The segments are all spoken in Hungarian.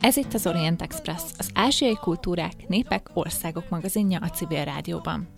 Ez itt az Orient Express, az ázsiai kultúrák, népek, országok magazinja a civil rádióban.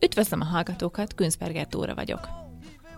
Üdvözlöm a hallgatókat, Günzberger Dóra vagyok.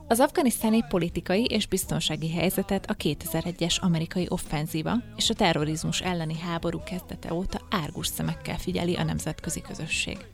Az afganisztáni politikai és biztonsági helyzetet a 2001-es amerikai offenzíva és a terrorizmus elleni háború kezdete óta árgus szemekkel figyeli a nemzetközi közösség.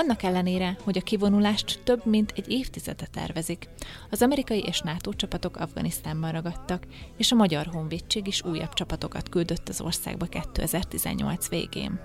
Annak ellenére, hogy a kivonulást több mint egy évtizede tervezik, az amerikai és NATO csapatok Afganisztánban ragadtak, és a Magyar Honvédség is újabb csapatokat küldött az országba 2018 végén.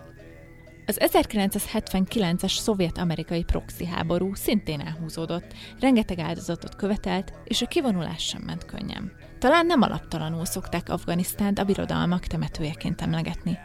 Az 1979-es szovjet-amerikai proxy háború szintén elhúzódott, rengeteg áldozatot követelt, és a kivonulás sem ment könnyen. Talán nem alaptalanul szokták Afganisztánt a birodalmak temetőjeként emlegetni.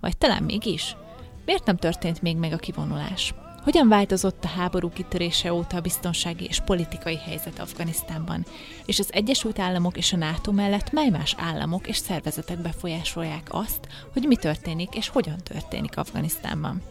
Vagy talán mégis? Miért nem történt még meg a kivonulás? Hogyan változott a háború kitörése óta a biztonsági és politikai helyzet Afganisztánban, és az Egyesült Államok és a NATO mellett mely más államok és szervezetek befolyásolják azt, hogy mi történik és hogyan történik Afganisztánban.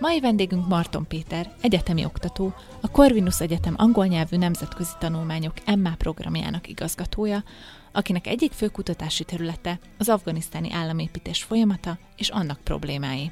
Mai vendégünk Marton Péter, egyetemi oktató, a Corvinus Egyetem angol nyelvű nemzetközi tanulmányok MA programjának igazgatója, akinek egyik fő kutatási területe az afganisztáni államépítés folyamata és annak problémái.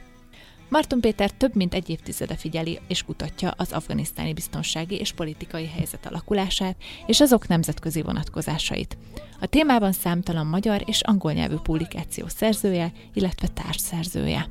Marton Péter több mint egy évtizede figyeli és kutatja az afganisztáni biztonsági és politikai helyzet alakulását és azok nemzetközi vonatkozásait. A témában számtalan magyar és angol nyelvű publikáció szerzője, illetve társszerzője.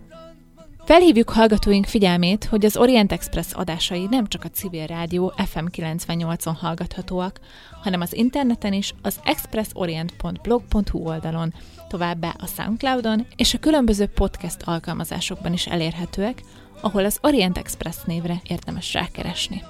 Felhívjuk hallgatóink figyelmét, hogy az Orient Express adásai nem csak a civil rádió FM 98-on hallgathatóak, hanem az interneten is az expressorient.blog.hu oldalon, továbbá a Soundcloudon és a különböző podcast alkalmazásokban is elérhetőek, ahol az Orient Express névre érdemes rákeresni.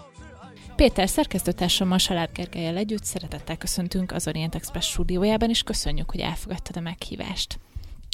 Péter szerkesztőtársammal Salár Gergelyel együtt szeretettel köszöntünk az Orient Express stúdiójában, és köszönjük, hogy elfogadtad a meghívást.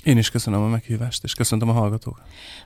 Én is köszönöm a meghívást, és köszöntöm a hallgatókat.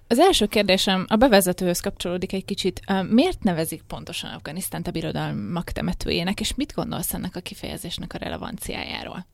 Az első kérdésem a bevezetőhöz kapcsolódik egy kicsit. Miért nevezik pontosan Afganisztánt a birodalmak temetőjének, és mit gondolsz ennek a kifejezésnek a relevanciájáról?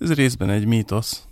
Ez részben egy mítosz.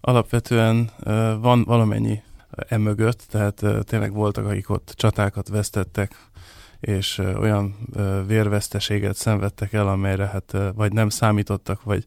Alapvetően van valamennyi emögött, tehát tényleg voltak, akik ott csatákat vesztettek, és olyan vérveszteséget szenvedtek el, amelyre hát vagy nem számítottak, vagy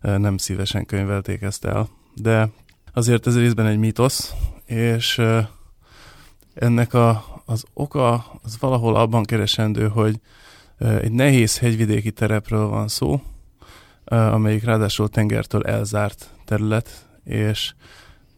nem szívesen könyvelték ezt el. De azért ez részben egy mítosz, és ennek a, az oka az valahol abban keresendő, hogy egy nehéz hegyvidéki terepről van szó, amelyik ráadásul tengertől elzárt terület, és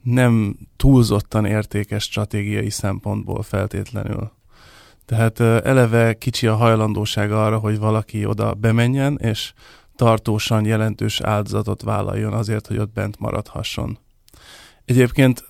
nem túlzottan értékes stratégiai szempontból feltétlenül. Tehát eleve kicsi a hajlandósága arra, hogy valaki oda bemenjen, és tartósan jelentős áldozatot vállaljon azért, hogy ott bent maradhasson. Egyébként,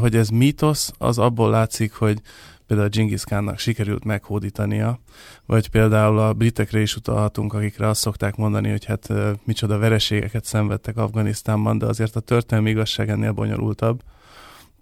hogy ez mítosz, az abból látszik, hogy például Genghis Khannak sikerült meghódítania, vagy például a britekre is utalhatunk, akikre azt szokták mondani, hogy hát micsoda vereségeket szenvedtek Afganisztánban, de azért a történelmi igazság ennél bonyolultabb.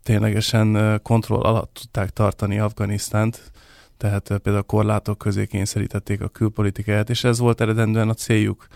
Ténylegesen kontroll alatt tudták tartani Afganisztánt, tehát például korlátok közé kényszerítették a külpolitikáját, és ez volt eredendően a céljuk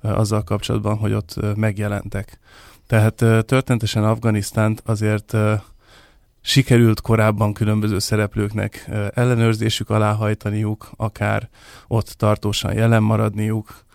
azzal kapcsolatban, hogy ott megjelentek. Tehát történetesen Afganisztánt azért sikerült korábban különböző szereplőknek ellenőrzésük alá hajtaniuk, akár ott tartósan jelen maradniuk,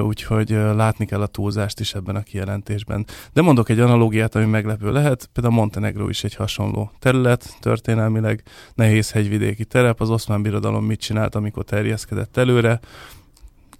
úgyhogy látni kell a túlzást is ebben a kijelentésben. De mondok egy analógiát, ami meglepő lehet, például Montenegro is egy hasonló terület, történelmileg nehéz hegyvidéki terep, az oszmán birodalom mit csinált, amikor terjeszkedett előre,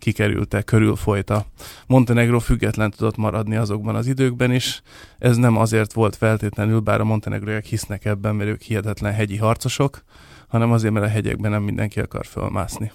kikerülte, körülfolyta. Montenegro független tudott maradni azokban az időkben is. Ez nem azért volt feltétlenül, bár a montenegróiak hisznek ebben, mert ők hihetetlen hegyi harcosok, hanem azért, mert a hegyekben nem mindenki akar fölmászni.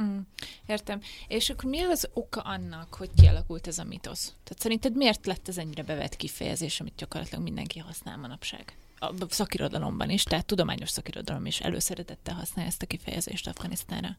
Mm, értem. És akkor mi az oka annak, hogy kialakult ez a mitosz? Tehát szerinted miért lett ez ennyire bevett kifejezés, amit gyakorlatilag mindenki használ manapság? A szakirodalomban is, tehát tudományos szakirodalom is előszeretettel használja ezt a kifejezést Afganisztánra.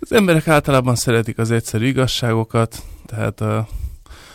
Az emberek általában szeretik az egyszerű igazságokat, tehát a,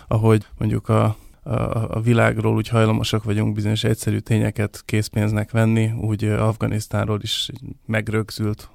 ahogy mondjuk a, a, a világról úgy hajlamosak vagyunk bizonyos egyszerű tényeket készpénznek venni, úgy Afganisztánról is megrögzült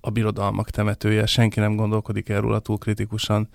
a birodalmak temetője, senki nem gondolkodik erről túl kritikusan.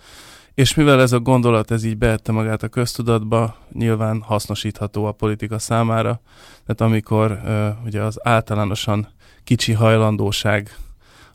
És mivel ez a gondolat ez így beette magát a köztudatba, nyilván hasznosítható a politika számára, tehát amikor uh, ugye az általánosan kicsi hajlandóság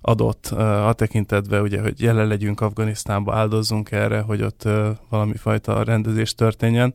adott a tekintetbe, ugye, hogy jelen legyünk Afganisztánba, áldozzunk erre, hogy ott valami fajta rendezés történjen,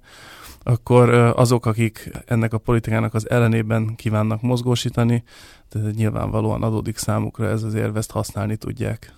akkor azok, akik ennek a politikának az ellenében kívánnak mozgósítani, tehát nyilvánvalóan adódik számukra ez az érve, ezt használni tudják.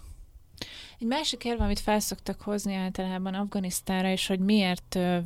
Egy másik érve, amit felszoktak hozni általában Afganisztánra, és hogy miért ö,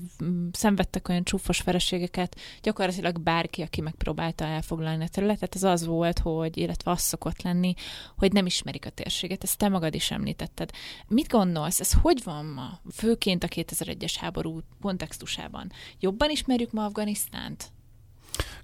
szenvedtek olyan csúfos vereségeket, gyakorlatilag bárki, aki megpróbálta elfoglalni a területet, az az volt, hogy, illetve az szokott lenni, hogy nem ismerik a térséget. Ezt te magad is említetted. Mit gondolsz, ez hogy van ma, főként a 2001-es háború kontextusában? Jobban ismerjük ma Afganisztánt?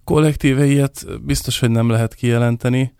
Kollektíve ilyet biztos, hogy nem lehet kijelenteni.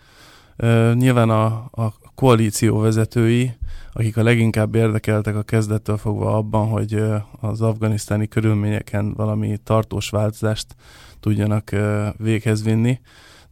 Nyilván a, a koalíció vezetői akik a leginkább érdekeltek a kezdettől fogva abban, hogy az afganisztáni körülményeken valami tartós változást tudjanak véghez vinni.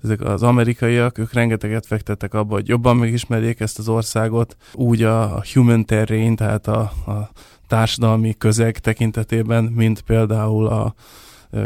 Ezek az amerikaiak, ők rengeteget fektettek abba, hogy jobban megismerjék ezt az országot, úgy a, human terrain, tehát a, a társadalmi közeg tekintetében, mint például a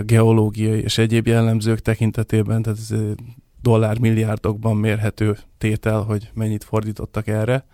geológiai és egyéb jellemzők tekintetében, tehát ez dollármilliárdokban mérhető tétel, hogy mennyit fordítottak erre.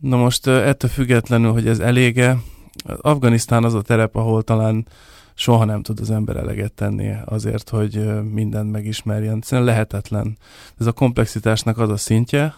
Na most ettől függetlenül, hogy ez elége, Afganisztán az a terep, ahol talán soha nem tud az ember eleget tenni azért, hogy mindent megismerjen. Egyszerűen lehetetlen. Ez a komplexitásnak az a szintje,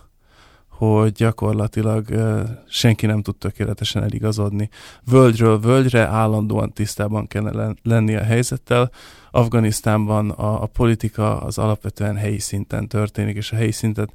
hogy gyakorlatilag senki nem tud tökéletesen eligazodni. Völgyről völgyre állandóan tisztában kell lenni a helyzettel. Afganisztánban a, a politika az alapvetően helyi szinten történik, és a helyi szintet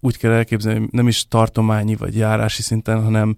úgy kell elképzelni, nem is tartományi vagy járási szinten, hanem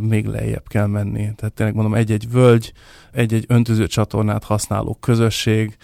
még lejjebb kell menni. Tehát tényleg mondom, egy-egy völgy, egy-egy öntöző csatornát használó közösség,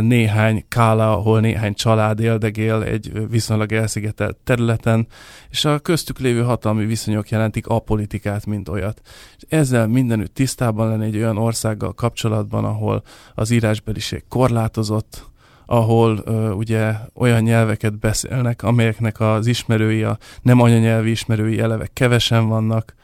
néhány kála, ahol néhány család éldegél egy viszonylag elszigetelt területen, és a köztük lévő hatalmi viszonyok jelentik a politikát, mint olyat. És ezzel mindenütt tisztában lenni egy olyan országgal kapcsolatban, ahol az írásbeliség korlátozott, ahol uh, ugye olyan nyelveket beszélnek, amelyeknek az ismerői, a nem anyanyelvi ismerői eleve kevesen vannak,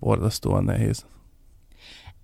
borzasztóan nehéz.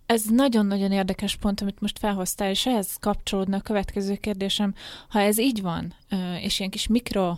Ez nagyon-nagyon érdekes pont, amit most felhoztál, és ehhez kapcsolódna a következő kérdésem. Ha ez így van, és ilyen kis mikro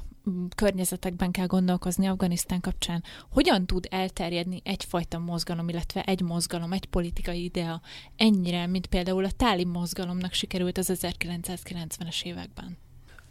környezetekben kell gondolkozni Afganisztán kapcsán. Hogyan tud elterjedni egyfajta mozgalom, illetve egy mozgalom, egy politikai idea ennyire, mint például a táli mozgalomnak sikerült az 1990-es években?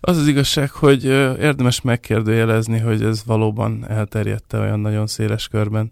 Az az igazság, hogy érdemes megkérdőjelezni, hogy ez valóban elterjedte olyan nagyon széles körben.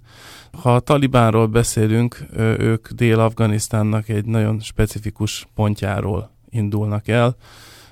Ha a Talibánról beszélünk, ők Dél-Afganisztánnak egy nagyon specifikus pontjáról indulnak el.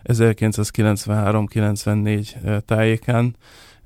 1993-94 tájékán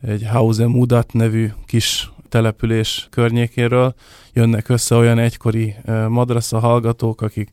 egy Hause Mudat nevű kis település környékéről. Jönnek össze olyan egykori madrasza hallgatók, akik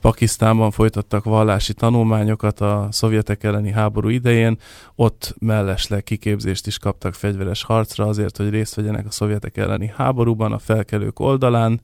Pakisztánban folytattak vallási tanulmányokat a szovjetek elleni háború idején, ott mellesleg kiképzést is kaptak fegyveres harcra azért, hogy részt vegyenek a szovjetek elleni háborúban a felkelők oldalán,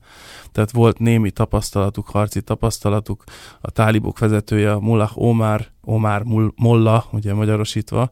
tehát volt némi tapasztalatuk, harci tapasztalatuk, a tálibok vezetője Mullah Omar, Omar Molla, ugye magyarosítva,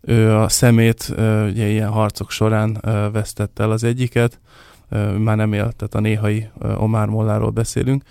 ő a szemét ugye ilyen harcok során vesztette el az egyiket, már nem élt, tehát a néhai Omar Molláról beszélünk,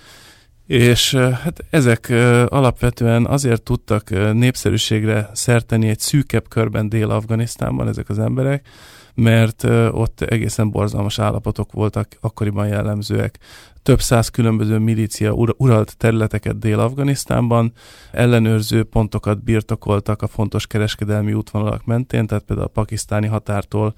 és hát ezek alapvetően azért tudtak népszerűségre szerteni egy szűkebb körben Dél-Afganisztánban ezek az emberek, mert ott egészen borzalmas állapotok voltak akkoriban jellemzőek. Több száz különböző milícia uralt területeket Dél-Afganisztánban, ellenőrző pontokat birtokoltak a fontos kereskedelmi útvonalak mentén, tehát például a pakisztáni határtól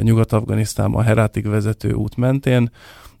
Nyugat-Afganisztánban Herátig vezető út mentén,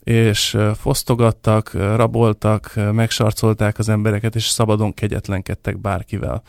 és fosztogattak, raboltak, megsarcolták az embereket, és szabadon kegyetlenkedtek bárkivel.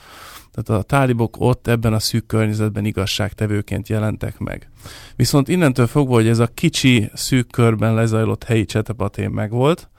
Tehát a tálibok ott ebben a szűk környezetben igazságtevőként jelentek meg. Viszont innentől fogva, hogy ez a kicsi, szűk körben lezajlott helyi csetepatén megvolt,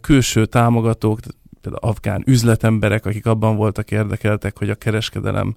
külső támogatók, például afgán üzletemberek, akik abban voltak érdekeltek, hogy a kereskedelem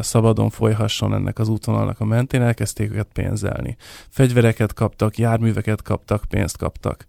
szabadon folyhasson ennek az útvonalnak a mentén, elkezdték őket pénzelni. Fegyvereket kaptak, járműveket kaptak, pénzt kaptak.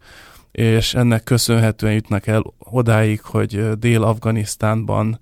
És ennek köszönhetően jutnak el odáig, hogy Dél-Afganisztánban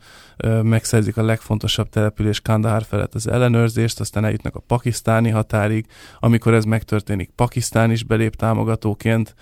megszerzik a legfontosabb település Kandahar felett az ellenőrzést, aztán eljutnak a pakisztáni határig, amikor ez megtörténik, Pakisztán is belép támogatóként,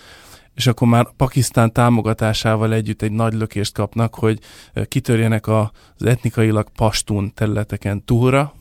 és akkor már Pakisztán támogatásával együtt egy nagy lökést kapnak, hogy kitörjenek az etnikailag pastún területeken túlra,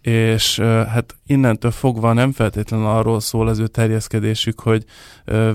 és hát innentől fogva nem feltétlenül arról szól az ő terjeszkedésük, hogy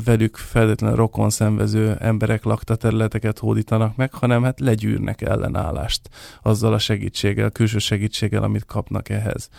velük feltétlenül rokon szenvező emberek lakta területeket hódítanak meg, hanem hát legyűrnek ellenállást azzal a segítséggel, külső segítséggel, amit kapnak ehhez.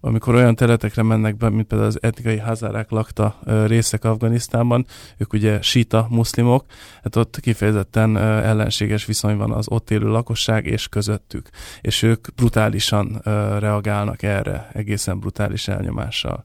Amikor olyan területekre mennek be, mint például az etnikai hazárák lakta részek Afganisztánban, ők ugye sita muszlimok, hát ott kifejezetten ellenséges viszony van az ott élő lakosság és közöttük, és ők brutálisan reagálnak erre, egészen brutális elnyomással.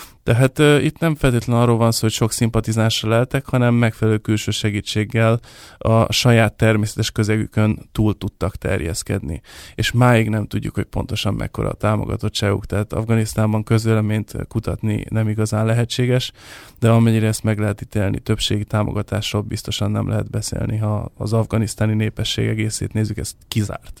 Tehát uh, itt nem feltétlenül arról van szó, hogy sok szimpatizásra leltek, hanem megfelelő külső segítséggel a saját természetes közegükön túl tudtak terjeszkedni. És máig nem tudjuk, hogy pontosan mekkora a támogatottságuk, tehát Afganisztánban közvéleményt kutatni nem igazán lehetséges, de amennyire ezt meg lehet ítélni, többségi támogatásról biztosan nem lehet beszélni, ha az afganisztáni népesség egészét nézzük, ez kizárt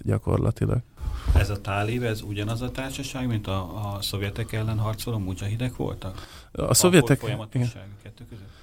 gyakorlatilag. Ez a tálib, ez ugyanaz a társaság, mint a, a szovjetek ellen harcoló mujahidek voltak? A szovjetek... Igen. kettő között?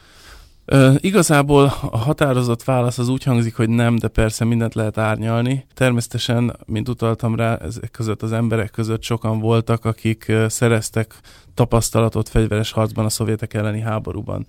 Uh, igazából a határozott válasz az úgy hangzik, hogy nem, de persze mindent lehet árnyalni. Természetesen, mint utaltam rá, ezek között az emberek között sokan voltak, akik uh, szereztek tapasztalatot fegyveres harcban a szovjetek elleni háborúban.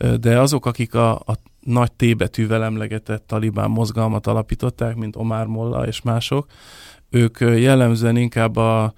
Uh, de azok, akik a, a nagy T-betűvel emlegetett talibán mozgalmat alapították, mint Omar Molla és mások, ők jellemzően inkább a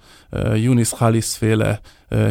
Yunis Khalis féle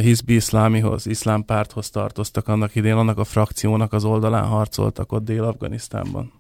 Hizbi iszlámihoz, iszlám párthoz tartoztak annak idén, annak a frakciónak az oldalán harcoltak ott Dél-Afganisztánban.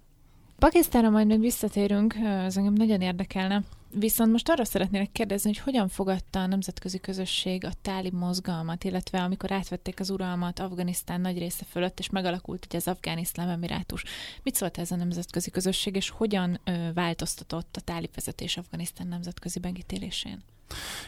Pakisztánra majd még visszatérünk, ez engem nagyon érdekelne. Viszont most arra szeretnék kérdezni, hogy hogyan fogadta a nemzetközi közösség a tálib mozgalmat, illetve amikor átvették az uralmat Afganisztán nagy része fölött, és megalakult ugye az afgán emirátus. Mit szólt ez a nemzetközi közösség, és hogyan ö, változtatott a tálib vezetés Afganisztán nemzetközi megítélésén?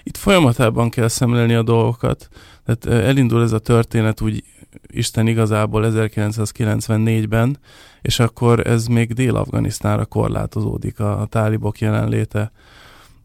Itt folyamatában kell szemlélni a dolgokat. Tehát elindul ez a történet úgy Isten igazából 1994-ben, és akkor ez még Dél-Afganisztánra korlátozódik a, a tálibok jelenléte.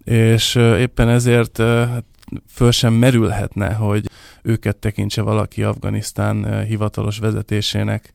És éppen ezért hát, föl sem merülhetne, hogy őket tekintse valaki Afganisztán hivatalos vezetésének.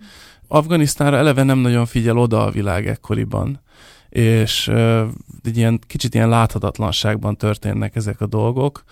Afganisztánra eleve nem nagyon figyel oda a világ ekkoriban, és egy ilyen kicsit ilyen láthatatlanságban történnek ezek a dolgok.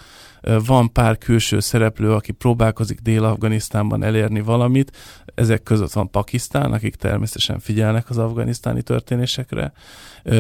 Van pár külső szereplő, aki próbálkozik Dél-Afganisztánban elérni valamit, ezek között van Pakisztán, akik természetesen figyelnek az afganisztáni történésekre,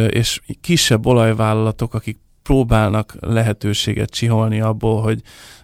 és kisebb olajvállalatok, akik próbálnak lehetőséget csiholni abból, hogy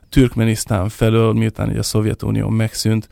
Türkmenisztán felől, miután ugye a Szovjetunió megszűnt,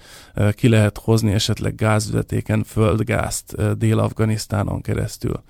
ki lehet hozni esetleg gázvezetéken földgázt Dél-Afganisztánon keresztül.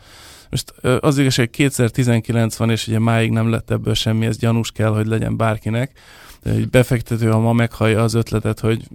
Most az igazság, 2019 van, és ugye máig nem lett ebből semmi, ez gyanús kell, hogy legyen bárkinek. Egy befektető, ha ma meghallja az ötletet, hogy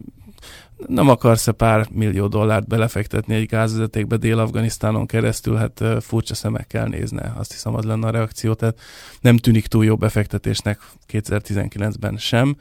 nem akarsz-e pár millió dollárt belefektetni egy gázvezetékbe Dél-Afganisztánon keresztül, hát furcsa szemekkel nézne. Azt hiszem, az lenne a reakció, tehát nem tűnik túl jó befektetésnek 2019-ben sem.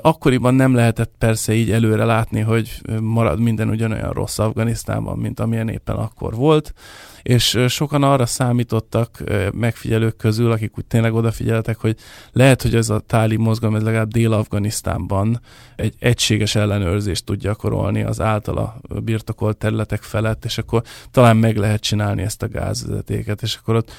Akkoriban nem lehetett persze így előre látni, hogy marad minden ugyanolyan rossz Afganisztánban, mint amilyen éppen akkor volt és sokan arra számítottak megfigyelők közül, akik úgy tényleg odafigyeltek, hogy lehet, hogy ez a táli mozgalom ez legalább Dél-Afganisztánban egy egységes ellenőrzést tud gyakorolni az általa birtokolt területek felett, és akkor talán meg lehet csinálni ezt a gázvezetéket, és akkor ott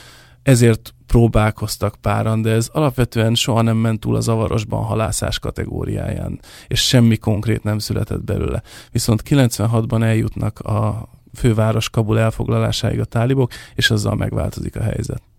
ezért próbálkoztak páran, de ez alapvetően soha nem ment túl a zavarosban halászás kategóriáján, és semmi konkrét nem született belőle. Viszont 96-ban eljutnak a főváros Kabul elfoglalásáig a tálibok, és azzal megváltozik a helyzet.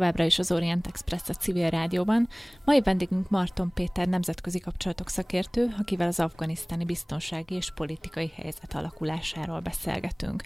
Továbbra is az Orient Express a civil rádióban. Mai vendégünk Marton Péter nemzetközi kapcsolatok szakértő, akivel az afganisztáni biztonsági és politikai helyzet alakulásáról beszélgetünk.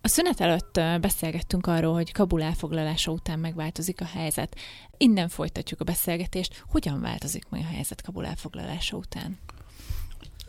A szünet előtt beszélgettünk arról, hogy Kabul elfoglalása után megváltozik a helyzet. Innen folytatjuk a beszélgetést. Hogyan változik majd a helyzet Kabul elfoglalása után?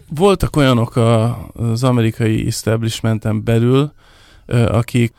Voltak olyanok az amerikai establishmenten belül, akik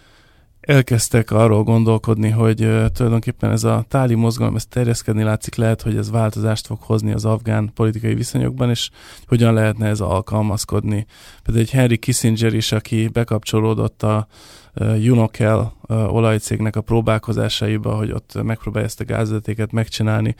elkezdtek arról gondolkodni, hogy tulajdonképpen ez a táli mozgalom, ez terjeszkedni látszik, lehet, hogy ez változást fog hozni az afgán politikai viszonyokban, és hogyan lehetne ez alkalmazkodni. Például egy Henry Kissinger is, aki bekapcsolódott a uh, olajcégnek a próbálkozásaiba, hogy ott megpróbálja ezt a gázvezetéket megcsinálni,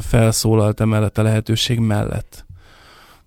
felszólalt emellett a lehetőség mellett.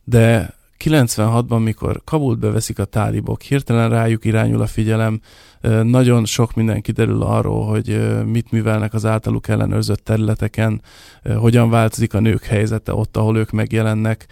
De 96-ban, mikor Kabult beveszik a tálibok, hirtelen rájuk irányul a figyelem, nagyon sok minden kiderül arról, hogy mit művelnek az általuk ellenőrzött területeken, hogyan változik a nők helyzete ott, ahol ők megjelennek,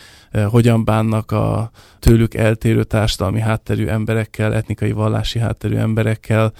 hogyan bánnak a tőlük eltérő társadalmi hátterű emberekkel, etnikai vallási hátterű emberekkel,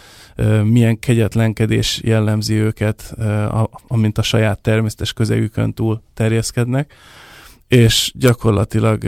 milyen kegyetlenkedés jellemzi őket, amint a saját természetes közegükön túl terjeszkednek, és gyakorlatilag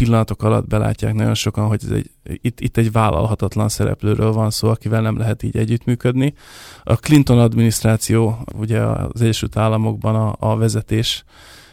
pillanatok alatt belátják nagyon sokan, hogy ez egy, itt, itt egy vállalhatatlan szereplőről van szó, akivel nem lehet így együttműködni. A Clinton adminisztráció, ugye az Egyesült Államokban a, a vezetés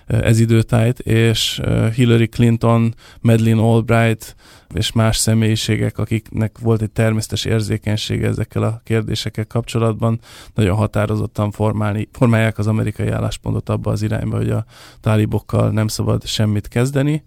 ez időtájt, és Hillary Clinton, Madeleine Albright és más személyiségek, akiknek volt egy természetes érzékenysége ezekkel a kérdésekkel kapcsolatban, nagyon határozottan formálni, formálják az amerikai álláspontot abba az irányba, hogy a tálibokkal nem szabad semmit kezdeni.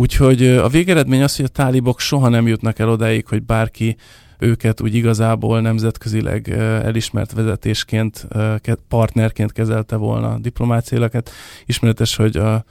Úgyhogy a végeredmény az, hogy a tálibok soha nem jutnak el odáig, hogy bárki őket úgy igazából nemzetközileg elismert vezetésként, partnerként kezelte volna diplomáciailag. Ismeretes, hogy a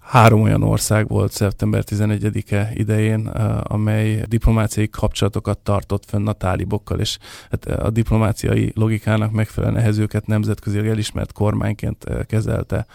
három olyan ország volt szeptember 11-e idején, amely diplomáciai kapcsolatokat tartott fönn a tálibokkal, és hát a diplomáciai logikának megfelelően ehhez őket nemzetközileg elismert kormányként kezelte.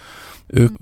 Ők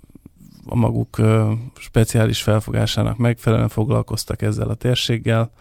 a maguk speciális felfogásának megfelelően foglalkoztak ezzel a térséggel,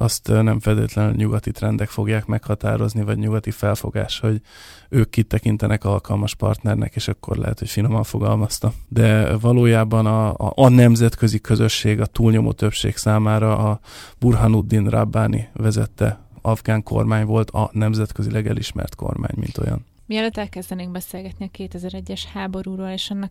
azt nem feltétlenül nyugati trendek fogják meghatározni, vagy nyugati felfogás, hogy ők kitekintenek alkalmas partnernek, és akkor lehet, hogy finoman fogalmazta. De valójában a, a, a nemzetközi közösség, a túlnyomó többség számára a Burhanuddin Rabbani vezette afgán kormány volt a nemzetközileg elismert kormány, mint olyan. Mielőtt elkezdenénk beszélgetni a 2001-es háborúról és annak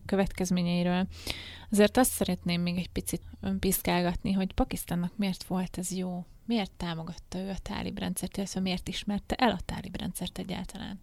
következményeiről, azért azt szeretném még egy picit piszkálgatni, hogy Pakisztánnak miért volt ez jó? Miért támogatta ő a tálib rendszert, illetve miért ismerte el a tálib rendszert egyáltalán?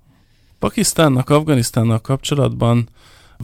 Pakisztánnak, Afganisztánnal kapcsolatban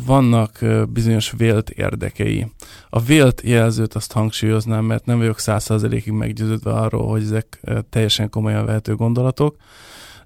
vannak bizonyos vélt érdekei. A vélt jelzőt azt hangsúlyoznám, mert nem vagyok százszerzelékig meggyőződve arról, hogy ezek teljesen komolyan vehető gondolatok,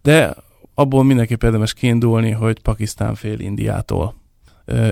de abból mindenképp érdemes kiindulni, hogy Pakisztán fél Indiától.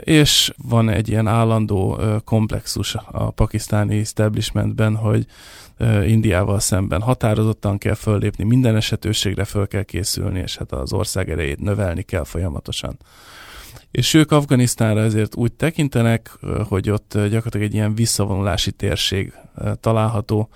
És van egy ilyen állandó komplexus a pakisztáni establishmentben, hogy Indiával szemben határozottan kell föllépni, minden esetőségre föl kell készülni, és hát az ország erejét növelni kell folyamatosan. És ők Afganisztánra ezért úgy tekintenek, hogy ott gyakorlatilag egy ilyen visszavonulási térség található,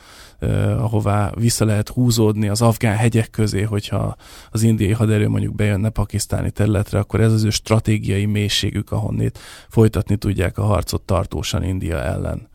ahová vissza lehet húzódni az afgán hegyek közé, hogyha az indiai haderő mondjuk bejönne pakisztáni területre, akkor ez az ő stratégiai mélységük, ahonnét folytatni tudják a harcot tartósan India ellen.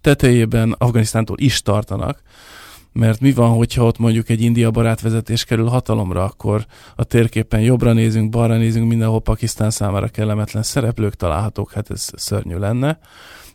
Tetejében Afganisztántól is tartanak, mert mi van, hogyha ott mondjuk egy India barát vezetés kerül hatalomra, akkor a térképen jobbra nézünk, balra nézünk, mindenhol Pakisztán számára kellemetlen szereplők találhatók, hát ez szörnyű lenne.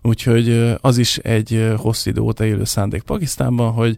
Úgyhogy az is egy hosszú idő óta élő szándék Pakisztánban, hogy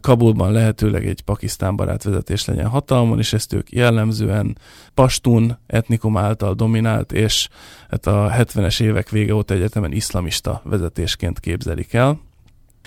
Kabulban lehetőleg egy pakisztán barát vezetés legyen hatalmon, és ezt ők jellemzően pastun etnikum által dominált, és hát a 70-es évek vége óta egyetemen iszlamista vezetésként képzelik el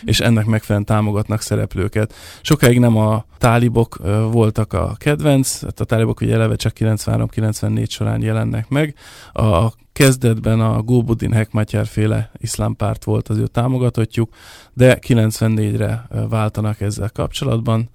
és ennek megfelelően támogatnak szereplőket. Sokáig nem a tálibok voltak a kedvenc, hát a tálibok ugye eleve csak 93-94 során jelennek meg. A kezdetben a Gulbuddin Hekmatyar féle iszlámpárt volt az ő támogatottjuk, de 94-re váltanak ezzel kapcsolatban,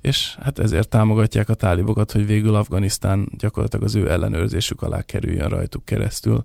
és hát ezért támogatják a tálibokat, hogy végül Afganisztán gyakorlatilag az ő ellenőrzésük alá kerüljön rajtuk keresztül.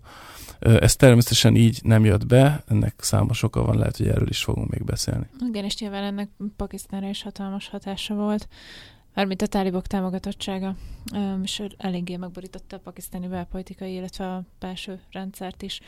Ez természetesen így nem jött be, ennek számos oka van, lehet, hogy erről is fogunk még beszélni. Igen, és nyilván ennek Pakisztánra is hatalmas hatása volt. Mármint a tálibok támogatottsága, és eléggé megborította a pakisztáni belpolitikai, illetve a belső rendszert is.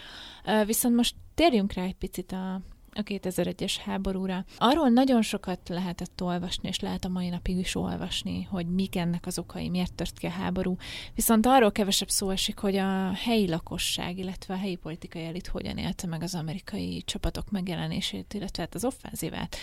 Viszont most térjünk rá egy picit a, a 2001-es háborúra. Arról nagyon sokat lehetett olvasni, és lehet a mai napig is olvasni, hogy mik ennek az okai, miért tört ki a háború. Viszont arról kevesebb szó esik, hogy a helyi lakosság, illetve a helyi politikai elit hogyan élte meg az amerikai csapatok megjelenését, illetve hát az offenzívát.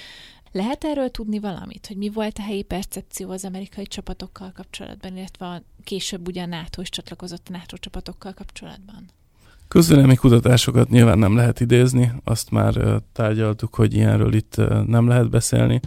Lehet erről tudni valamit, hogy mi volt a helyi percepció az amerikai csapatokkal kapcsolatban, illetve a később ugyan NATO is csatlakozott a NATO csapatokkal kapcsolatban? Közvélemény kutatásokat nyilván nem lehet idézni, azt már tárgyaltuk, hogy ilyenről itt nem lehet beszélni.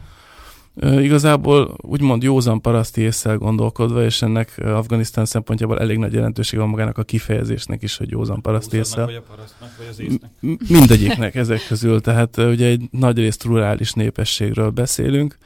Igazából úgymond józan paraszti észsel gondolkodva, és ennek Afganisztán szempontjából elég nagy jelentőség van magának a kifejezésnek is, hogy józan paraszti észsel. Vagy a parasztnak, vagy az észnek? Mindegyiknek ezek közül, tehát ugye egy nagyrészt rurális népességről beszélünk.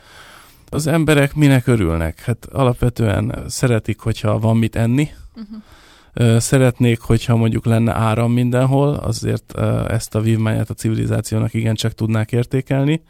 Az emberek minek örülnek? Hát alapvetően szeretik, hogyha van mit enni, uh-huh. Szeretnék, hogyha mondjuk lenne áram mindenhol, azért ezt a vívmányát a civilizációnak igencsak tudnák értékelni.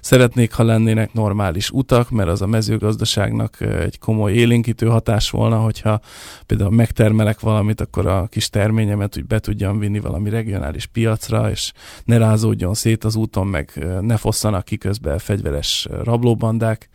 Szeretnék, ha lennének normális utak, mert az a mezőgazdaságnak egy komoly élénkítő hatás volna, hogyha például megtermelek valamit, akkor a kis terményemet úgy be tudjam vinni valami regionális piacra, és ne rázódjon szét az úton, meg ne fosszanak ki közben fegyveres rablóbandák.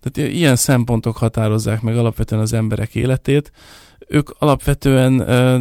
Tehát ilyen szempontok határozzák meg alapvetően az emberek életét, ők alapvetően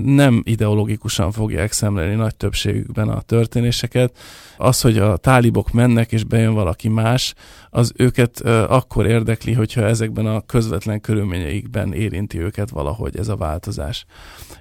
nem ideológikusan fogják szemlélni nagy többségükben a történéseket. Az, hogy a tálibok mennek és bejön valaki más, az őket akkor érdekli, hogyha ezekben a közvetlen körülményeikben érinti őket valahogy ez a változás.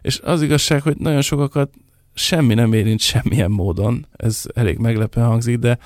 És az igazság, hogy nagyon sokakat semmi nem érint semmilyen módon, ez elég meglepően hangzik, de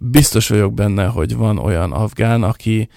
biztos vagyok benne, hogy van olyan afgán, aki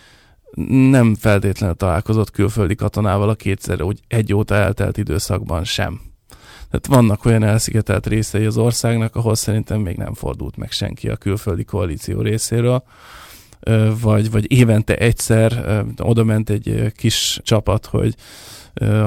nem feltétlenül találkozott külföldi katonával a kétszer, úgy egy óta eltelt időszakban sem. Tehát vannak olyan elszigetelt részei az országnak, ahol szerintem még nem fordult meg senki a külföldi koalíció részéről, vagy, vagy évente egyszer oda ment egy kis csapat, hogy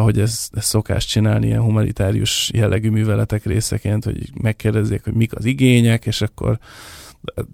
hogy ez, ez szokás csinálni ilyen humanitárius jellegű műveletek részeként, hogy megkérdezzék, hogy mik az igények, és akkor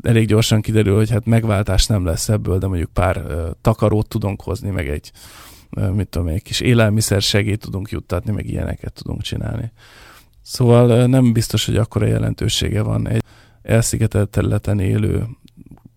elég gyorsan kiderül, hogy hát megváltás nem lesz ebből, de mondjuk pár takarót tudunk hozni, meg egy, mit tudom, egy kis élelmiszer segélyt tudunk juttatni, meg ilyeneket tudunk csinálni. Szóval nem biztos, hogy akkora jelentősége van egy elszigetelt területen élő,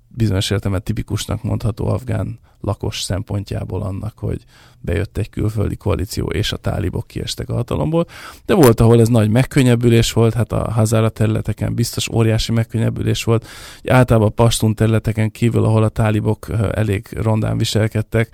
bizonyos értelemben tipikusnak mondható afgán lakos szempontjából annak, hogy bejött egy külföldi koalíció, és a tálibok kiestek a hatalomból. De volt, ahol ez nagy megkönnyebbülés volt, hát a Hazára területeken biztos óriási megkönnyebbülés volt. Általában a Pastun területeken kívül, ahol a tálibok elég rondán viselkedtek,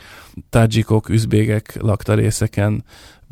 tádzsikok, üzbégek lakta részeken,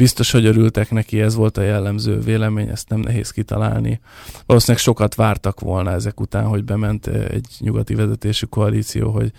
biztos, hogy örültek neki, ez volt a jellemző vélemény, ezt nem nehéz kitalálni. Valószínűleg sokat vártak volna ezek után, hogy bement egy nyugati vezetésű koalíció, hogy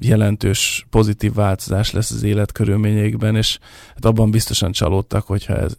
jelentős pozitív változás lesz az életkörülményeikben, és hát abban biztosan csalódtak, hogyha ez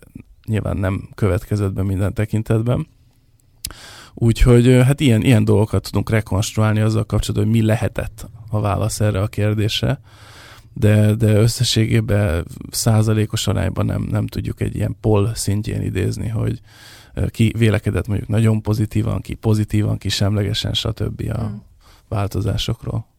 nyilván nem következett be minden tekintetben. Úgyhogy hát ilyen, ilyen dolgokat tudunk rekonstruálni azzal kapcsolatban, hogy mi lehetett a válasz erre a kérdésre, de, de összességében százalékos arányban nem, nem tudjuk egy ilyen pol szintjén idézni, hogy ki vélekedett mondjuk nagyon pozitívan, ki pozitívan, ki semlegesen, stb. a hmm. változásokról.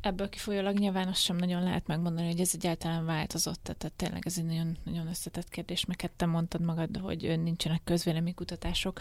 Ebből kifolyólag nyilván azt sem nagyon lehet megmondani, hogy ez egyáltalán változott, tehát tényleg ez egy nagyon, nagyon összetett kérdés, meg te mondtad magad, hogy nincsenek közvéleménykutatások.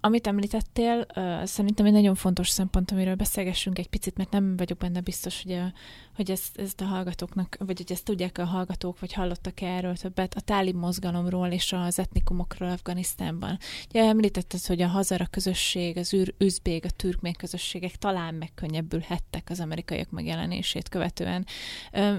Amit említettél, szerintem egy nagyon fontos szempont, amiről beszélgessünk egy picit, mert nem vagyok benne biztos, hogy, a, hogy ezt, ezt a hallgatóknak, vagy hogy ezt tudják a hallgatók, vagy hallottak -e erről többet, a tálib mozgalomról és az etnikumokról Afganisztánban. Ugye említetted, hogy a hazara közösség, az űr, üzbég, a türkmén közösségek talán megkönnyebbülhettek az amerikaiak megjelenését követően.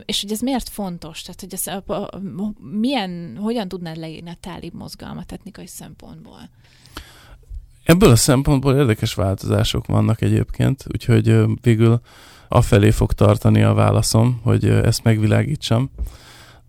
És hogy ez miért fontos? Tehát, hogy ez a, a, a, milyen, hogyan tudnád leírni a tálib mozgalmat etnikai szempontból? Ebből a szempontból érdekes változások vannak egyébként, úgyhogy végül afelé fog tartani a válaszom, hogy ezt megvilágítsam.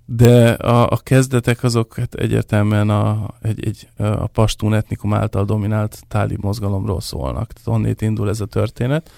De a, a kezdetek azok hát egyértelműen a, egy, egy, a pastún etnikum által dominált tálib mozgalomról szólnak. Tehát onnét indul ez a történet.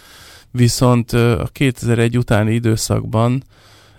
Viszont a 2001 utáni időszakban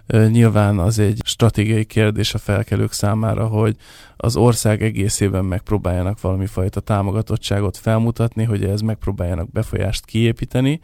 Nyilván az egy stratégiai kérdés a felkelők számára, hogy az ország egészében megpróbáljanak valami fajta támogatottságot felmutatni, hogy ez megpróbáljanak befolyást kiépíteni,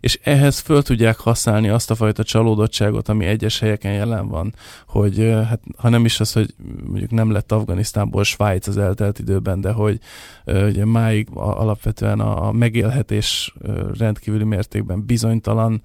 és ehhez föl tudják használni azt a fajta csalódottságot, ami egyes helyeken jelen van, hogy hát, ha nem is az, hogy mondjuk nem lett Afganisztánból Svájc az eltelt időben, de hogy ugye máig alapvetően a, megélhetés rendkívüli mértékben bizonytalan,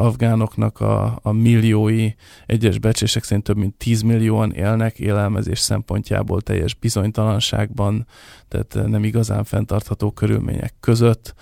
afgánoknak a, a milliói, egyes becsések szerint több mint 10 millióan élnek élelmezés szempontjából teljes bizonytalanságban, tehát nem igazán fenntartható körülmények között.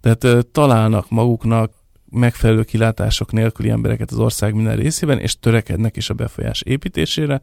Tehát találnak maguknak megfelelő kilátások nélküli embereket az ország minden részében, és törekednek is a befolyás építésére,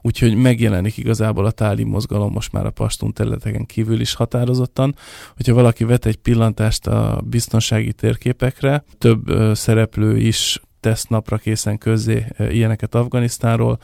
úgyhogy megjelenik igazából a táli mozgalom most már a pastun területeken kívül is határozottan. Hogyha valaki vet egy pillantást a biztonsági térképekre, több szereplő is tesz napra készen közzé ilyeneket Afganisztánról,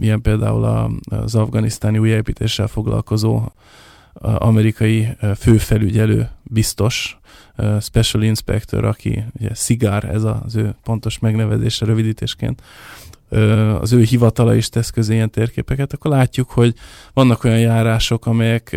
ilyen például az afganisztáni újjáépítéssel foglalkozó amerikai főfelügyelő biztos, Special Inspector, aki ugye Szigár, ez az ő pontos megnevezése rövidítésként, az ő hivatala is tesz közé ilyen térképeket, akkor látjuk, hogy vannak olyan járások, amelyek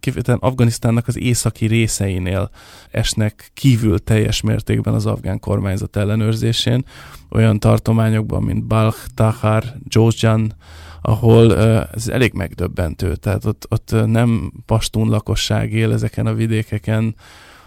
kifejezetten Afganisztánnak az északi részeinél esnek kívül teljes mértékben az afgán kormányzat ellenőrzésén, olyan tartományokban, mint Balkh, Tahar, Jozjan, ahol ez elég megdöbbentő, tehát ott, ott nem pastún lakosság él ezeken a vidékeken,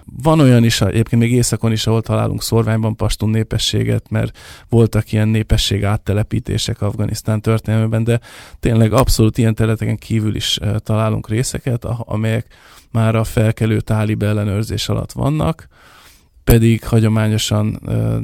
van olyan is, egyébként még északon is, ahol találunk szorványban pastun népességet, mert voltak ilyen népesség áttelepítések Afganisztán történelmében, de tényleg abszolút ilyen területeken kívül is találunk részeket, amelyek már a felkelő tálib ellenőrzés alatt vannak, pedig hagyományosan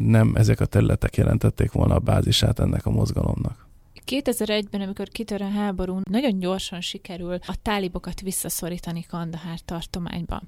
nem ezek a területek jelentették volna a bázisát ennek a mozgalomnak. 2001-ben, amikor kitör a háború, nagyon gyorsan sikerül a tálibokat visszaszorítani Kandahár tartományba.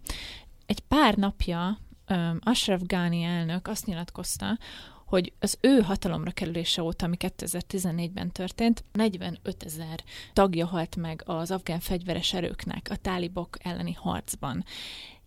Egy pár napja um, Ashraf Ghani elnök azt nyilatkozta, hogy az ő hatalomra kerülése óta, ami 2014-ben történt, 45 ezer tagja halt meg az afgán fegyveres erőknek a tálibok elleni harcban.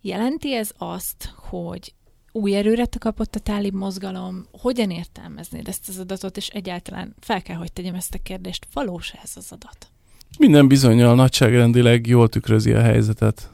Jelenti ez azt, hogy új erőre kapott a tálib mozgalom? Hogyan értelmeznéd ezt az adatot, és egyáltalán fel kell, hogy tegyem ezt a kérdést, valós ez az adat? Minden bizonyal nagyságrendileg jól tükrözi a helyzetet.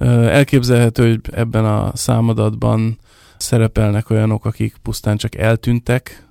Elképzelhető, hogy ebben a számadatban szerepelnek olyanok, akik pusztán csak eltűntek,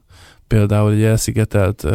például egy elszigetelt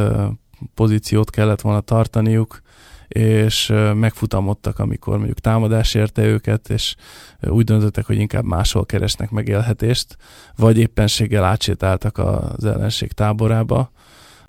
pozíciót kellett volna tartaniuk, és megfutamodtak, amikor mondjuk támadás érte őket, és úgy döntöttek, hogy inkább máshol keresnek megélhetést, vagy éppenséggel átsétáltak az ellenség táborába.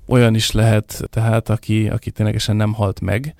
Olyan is lehet tehát, aki, aki ténylegesen nem halt meg,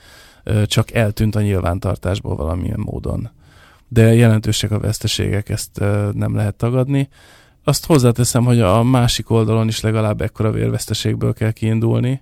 csak eltűnt a nyilvántartásból valamilyen módon de jelentősek a veszteségek, ezt nem lehet tagadni. Azt hozzáteszem, hogy a másik oldalon is legalább ekkora vérveszteségből kell kiindulni.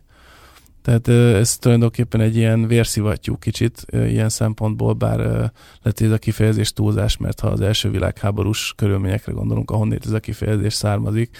Tehát ez tulajdonképpen egy ilyen vérszivattyú kicsit ilyen szempontból, bár lett ez a kifejezés túlzás, mert ha az első világháborús körülményekre gondolunk, ahonnét ez a kifejezés származik,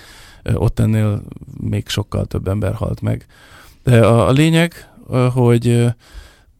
ott ennél még sokkal több ember halt meg. De a, a lényeg, hogy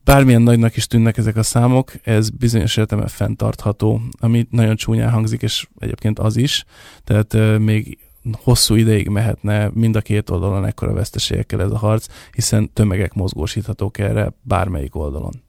bármilyen nagynak is tűnnek ezek a számok, ez bizonyos értelemben fenntartható, ami nagyon csúnyán hangzik, és egyébként az is, tehát még hosszú ideig mehetne mind a két oldalon ekkora veszteségekkel ez a harc, hiszen tömegek mozgósíthatók erre bármelyik oldalon.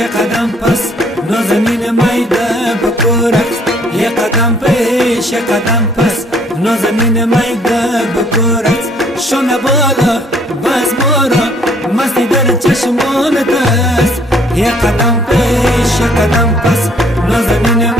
پیش قدم پس نازنین میده بکورکس یه قدم پیش قدم پس نازنین میده بکورکس شونه بالا بس مارا مستی در چشمان دست یه قدم پیش قدم پس نازنین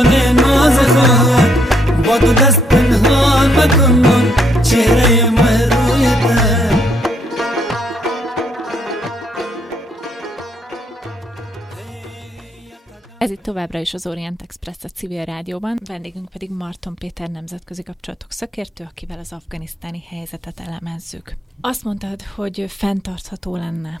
is az Orient Express a civil rádióban, vendégünk pedig Marton Péter nemzetközi kapcsolatok szakértő, akivel az afganisztáni helyzetet elemezzük. Azt mondtad, hogy fenntartható lenne,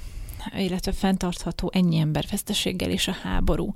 illetve fenntartható ennyi ember veszteséggel és a háború.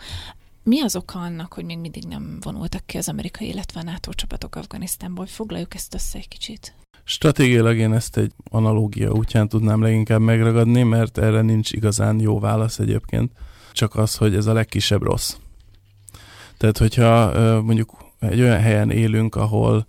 Mi az oka annak, hogy még mindig nem vonultak ki az amerikai, illetve a NATO csapatok Afganisztánból? Foglaljuk ezt össze egy kicsit. Stratégiailag én ezt egy analógia útján tudnám leginkább megragadni, mert erre nincs igazán jó válasz egyébként. Csak az, hogy ez a legkisebb rossz. Tehát, hogyha mondjuk egy olyan helyen élünk, ahol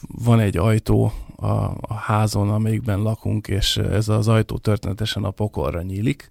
van egy ajtó a, a házon, amelyikben lakunk, és ez az ajtó történetesen a pokolra nyílik,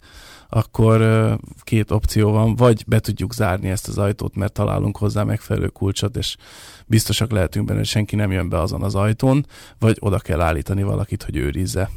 akkor két opció van, vagy be tudjuk zárni ezt az ajtót, mert találunk hozzá megfelelő kulcsot, és biztosak lehetünk benne, hogy senki nem jön be azon az ajtón, vagy oda kell állítani valakit, hogy őrizze.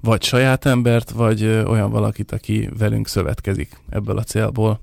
Vagy saját embert, vagy olyan valakit, aki velünk szövetkezik ebből a célból.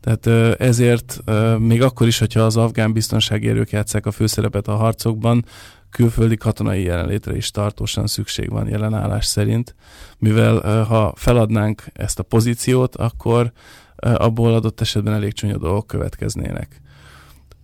Tehát ezért még akkor is, hogyha az afgán biztonsági erők játszák a főszerepet a harcokban, külföldi katonai jelenlétre is tartósan szükség van jelenállás szerint, mivel ha feladnánk ezt a pozíciót, akkor abból adott esetben elég csúnya dolgok következnének.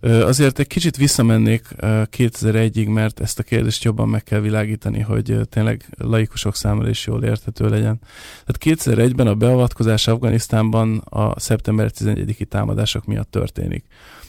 Azért egy kicsit visszamennék 2001-ig, mert ezt a kérdést jobban meg kell világítani, hogy tényleg laikusok számára is jól érthető legyen. Tehát 2001-ben a beavatkozás Afganisztánban a szeptember 11-i támadások miatt történik.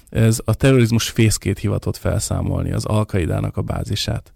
Ez a terrorizmus fészkét hivatott felszámolni, az Alkaidának a bázisát.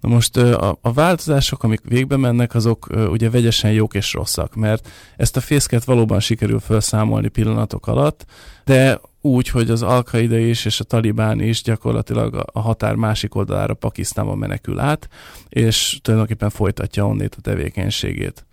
Na most a, változások, amik végbe mennek, azok ugye vegyesen jók és rosszak, mert ezt a fészket valóban sikerül felszámolni pillanatok alatt, de úgy, hogy az al is és a Talibán is gyakorlatilag a határ másik oldalára Pakisztánba menekül át, és tulajdonképpen folytatja onnét a tevékenységét.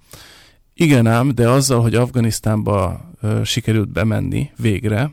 Igen ám, de azzal, hogy Afganisztánba sikerült bemenni végre,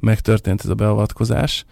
megtörtént ez a beavatkozás,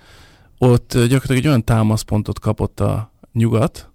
ott gyakorlatilag egy olyan támaszpontot kapott a nyugat,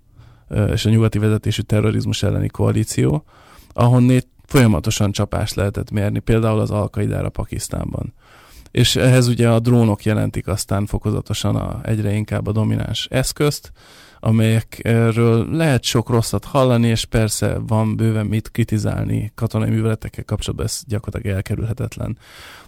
és a nyugati vezetésű terrorizmus elleni koalíció, ahonnét folyamatosan csapást lehetett mérni, például az Alkaidára Pakisztánban. És ehhez ugye a drónok jelentik aztán fokozatosan a, egyre inkább a domináns eszközt, amelyekről lehet sok rosszat hallani, és persze van bőven mit kritizálni katonai műveletekkel kapcsolatban, ez gyakorlatilag elkerülhetetlen.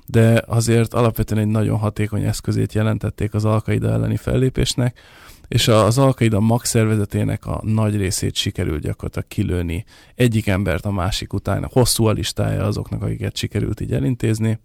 De azért alapvetően egy nagyon hatékony eszközét jelentették az Alkaida elleni fellépésnek, és az Alkaida mag szervezetének a nagy részét sikerült gyakorlatilag kilőni egyik embert a másik után, hosszú a listája azoknak, akiket sikerült így elintézni,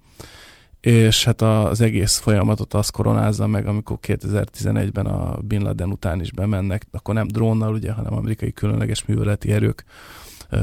és hát az egész folyamatot az koronázza meg, amikor 2011-ben a Bin Laden után is bemennek, akkor nem drónnal, ugye, hanem amerikai különleges műveleti erők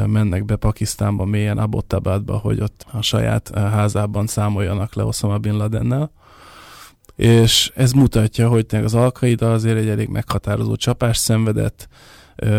mennek be Pakisztánba, mélyen Abbottabadba, hogy ott a saját házában számoljanak le Osama Bin Ladennel. És ez mutatja, hogy az Alkaida azért egy elég meghatározó csapást szenvedett,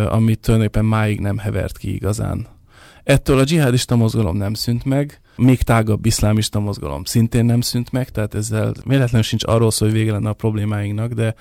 amit tulajdonképpen máig nem hevert ki igazán. Ettől a dzsihadista mozgalom nem szűnt meg, még tágabb iszlámista mozgalom szintén nem szűnt meg, tehát ezzel véletlenül sincs arról szó, hogy vége lenne a problémáinknak, de,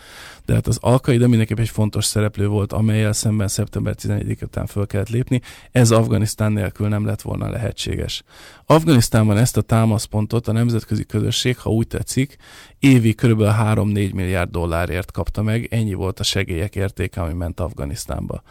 de hát az Al-Qaida mindenképp egy fontos szereplő volt, amelyel szemben szeptember 11 után föl kellett lépni. Ez Afganisztán nélkül nem lett volna lehetséges. Afganisztánban ezt a támaszpontot a nemzetközi közösség, ha úgy tetszik, évi kb. 3-4 milliárd dollárért kapta meg, ennyi volt a segélyek értéke, ami ment Afganisztánba.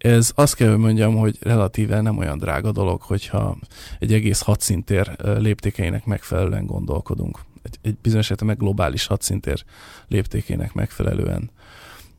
Ez azt kell, hogy mondjam, hogy relatíve nem olyan drága dolog, hogyha egy egész hadszintér léptékeinek megfelelően gondolkodunk. Egy, egy bizonyos meg globális hadszintér léptékének megfelelően.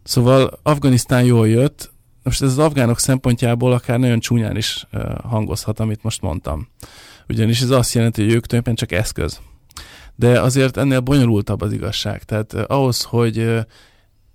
Szóval Afganisztán jól jött, most ez az afgánok szempontjából akár nagyon csúnyán is hangozhat, amit most mondtam. Ugyanis ez azt jelenti, hogy ők tulajdonképpen csak eszköz. De azért ennél bonyolultabb az igazság. Tehát ahhoz, hogy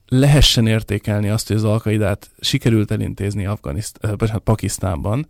lehessen értékelni azt, hogy az alkaidát sikerült elintézni Afganiszt, hát Pakisztánban,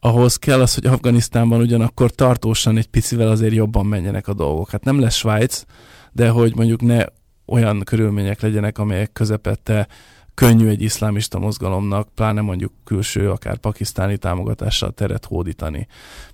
ahhoz kell az, hogy Afganisztánban ugyanakkor tartósan egy picivel azért jobban menjenek a dolgok. Hát nem lesz Svájc, de hogy mondjuk ne olyan körülmények legyenek, amelyek közepette könnyű egy iszlámista mozgalomnak, pláne mondjuk külső, akár pakisztáni támogatással teret hódítani.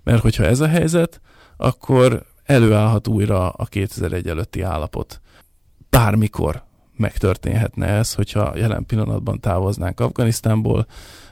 Mert hogyha ez a helyzet, akkor előállhat újra a 2001 előtti állapot. Bármikor megtörténhetne ez, hogyha jelen pillanatban távoznánk Afganisztánból.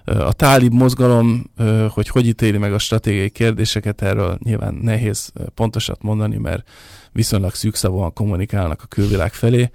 A tálib mozgalom, hogy hogy ítéli meg a stratégiai kérdéseket, erről nyilván nehéz pontosat mondani, mert viszonylag szűkszavúan kommunikálnak a külvilág felé,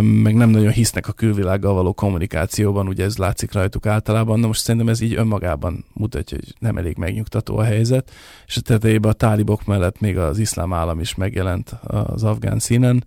meg nem nagyon hisznek a külvilággal való kommunikációban, ugye ez látszik rajtuk általában, na most szerintem ez így önmagában mutatja, hogy nem elég megnyugtató a helyzet, és a tetejében a tálibok mellett még az iszlám állam is megjelent az afgán színen,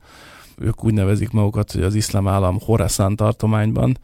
ők úgy nevezik magukat, hogy az iszlám állam Horaszán tartományban,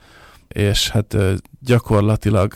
és hát gyakorlatilag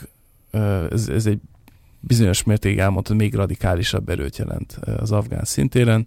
ez, ez egy bizonyos mértékig elmondta, még radikálisabb erőt jelent az afgán szintéren,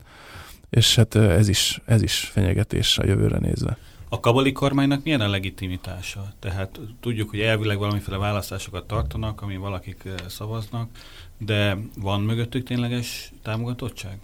és hát ez is, ez is fenyegetés a jövőre nézve. A kabali kormánynak milyen a legitimitása? Tehát tudjuk, hogy elvileg valamiféle választásokat tartanak, ami valakik szavaznak, de van mögöttük tényleges támogatottság?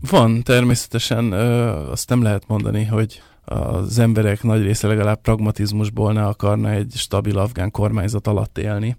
Van, természetesen azt nem lehet mondani, hogy az emberek nagy része legalább pragmatizmusból ne akarna egy stabil afgán kormányzat alatt élni.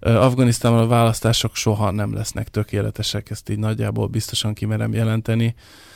Afganisztánban a választások soha nem lesznek tökéletesek, ezt így nagyjából biztosan kimerem jelenteni.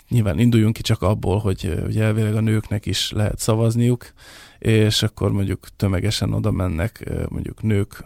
Nyilván induljunk ki csak abból, hogy, hogy elvileg a nőknek is lehet szavazniuk, és akkor mondjuk tömegesen oda mennek mondjuk nők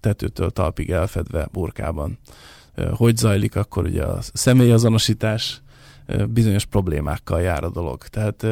tetőtől talpig elfedve burkában hogy zajlik, akkor ugye a személyazonosítás bizonyos problémákkal jár a dolog. Tehát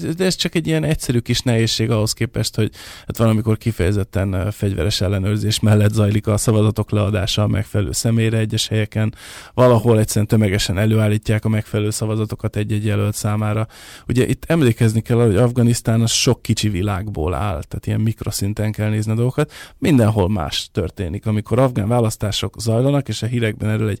de ez csak egy ilyen egyszerű kis nehézség ahhoz képest, hogy hát valamikor kifejezetten fegyveres ellenőrzés mellett zajlik a szavazatok leadása a megfelelő személyre egyes helyeken, valahol egyszerűen tömegesen előállítják a megfelelő szavazatokat egy-egy jelölt számára. Ugye itt emlékezni kell, hogy Afganisztán az sok kicsi világból áll, tehát ilyen mikroszinten kell nézni a dolgokat. Mindenhol más történik. Amikor afgán választások zajlanak, és a hírekben erről egy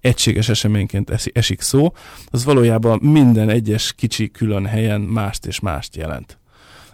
egységes eseményként esik szó, az valójában valójában minden egyes kicsi külön helyen mást és mást jelent.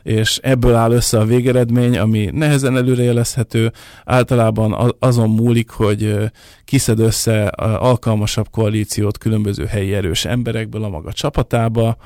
És ebből áll össze a végeredmény, ami nehezen előrejelezhető, általában azon múlik, hogy kiszed össze alkalmasabb koalíciót különböző helyi erős emberekből a maga csapatába,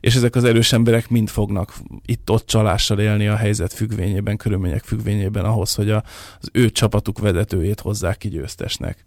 és ezek az erős emberek mind fognak itt-ott csalással élni a helyzet függvényében, körülmények függvényében ahhoz, hogy az ő csapatuk vezetőjét hozzák ki győztesnek.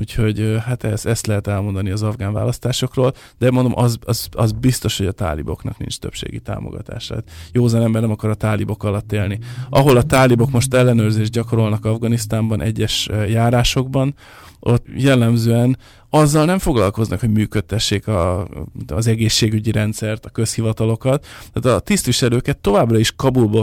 Úgyhogy hát ezt, ezt lehet elmondani az afgán választásokról, de mondom, az, az, az biztos, hogy a táliboknak nincs többségi támogatása. Hát józan ember nem akar a tálibok alatt élni. Ahol a tálibok most ellenőrzést gyakorolnak Afganisztánban egyes járásokban, ott jellemzően azzal nem foglalkoznak, hogy működtessék a, az egészségügyi rendszert, a közhivatalokat. Tehát a tisztviselőket továbbra is Kabulból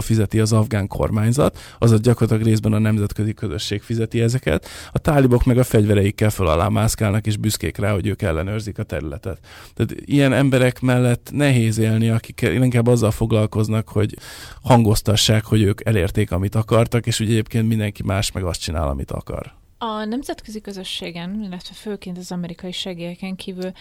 fizeti az afgán kormányzat, azaz gyakorlatilag részben a nemzetközi közösség fizeti ezeket. A tálibok meg a fegyvereikkel fel alá mászkálnak, és büszkék rá, hogy ők ellenőrzik a területet. Tehát ilyen emberek mellett nehéz élni, akik inkább azzal foglalkoznak, hogy hangoztassák, hogy ők elérték, amit akartak, és ugye egyébként mindenki más meg azt csinál, amit akar. A nemzetközi közösségen, illetve főként az amerikai segélyeken kívül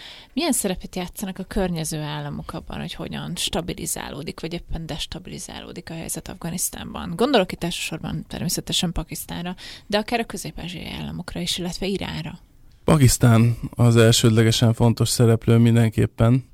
milyen szerepet játszanak a környező államok abban, hogy hogyan stabilizálódik, vagy éppen destabilizálódik a helyzet Afganisztánban? Gondolok itt elsősorban természetesen Pakisztánra, de akár a közép államokra is, illetve Iránra. Pakisztán az elsődlegesen fontos szereplő mindenképpen.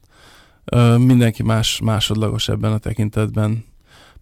Mindenki más másodlagos ebben a tekintetben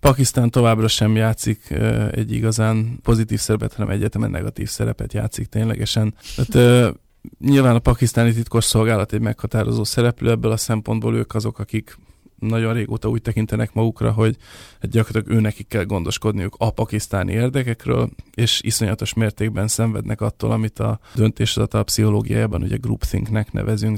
Pakisztán továbbra sem játszik egy igazán pozitív szerepet, hanem egyetemen negatív szerepet játszik ténylegesen. Tehát, nyilván a pakisztáni titkos szolgálat egy meghatározó szereplő, ebből a szempontból ők azok, akik nagyon régóta úgy tekintenek magukra, hogy gyakorlatilag őnekik kell gondoskodniuk a pakisztáni érdekekről, és iszonyatos mértékben szenvednek attól, amit a döntéshozatal pszichológiájában ugye groupthinknek nevezünk,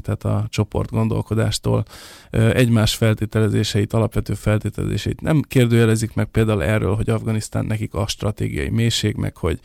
tehát a csoport gondolkodástól. Egymás feltételezéseit, alapvető feltételezéseit nem kérdőjelezik meg például erről, hogy Afganisztán nekik a stratégiai mélység, meg hogy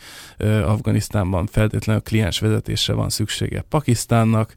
Afganisztánban feltétlenül kliens vezetésre van szüksége Pakisztánnak,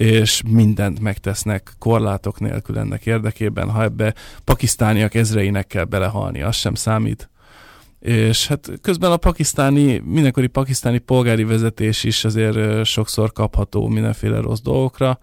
és mindent megtesznek korlátok nélkül ennek érdekében, ha ebbe pakisztániak ezreinek kell belehalni, az sem számít. És hát közben a pakisztáni, mindenkori pakisztáni polgári vezetés is azért sokszor kapható mindenféle rossz dolgokra,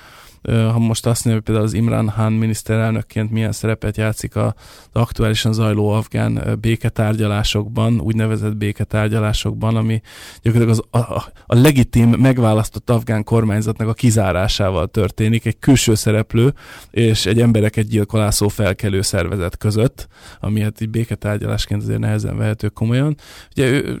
ha most azt mondja, hogy például az Imran Khan miniszterelnökként milyen szerepet játszik az aktuálisan zajló afgán béketárgyalásokban, úgynevezett béketárgyalásokban, ami gyakorlatilag az, a, a legitim megválasztott afgán kormányzatnak a kizárásával történik, egy külső szereplő és egy embereket gyilkolászó felkelő szervezet között, ami hát így béketárgyalásként azért nehezen vehető komolyan. Ugye ő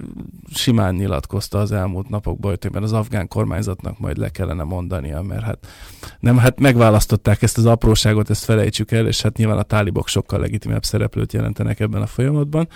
simán nyilatkozta az elmúlt napokban, hogy az afgán kormányzatnak majd le kellene mondania, mert hát nem hanem hát megválasztották ezt az apróságot, ezt felejtsük el, és hát nyilván a tálibok sokkal legitimebb szereplőt jelentenek ebben a folyamatban.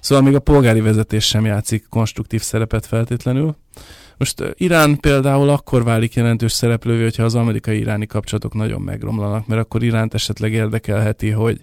Szóval még a polgári vezetés sem játszik konstruktív szerepet feltétlenül. Most Irán például akkor válik jelentős szereplővé, hogyha az amerikai-iráni kapcsolatok nagyon megromlanak, mert akkor Iránt esetleg érdekelheti, hogy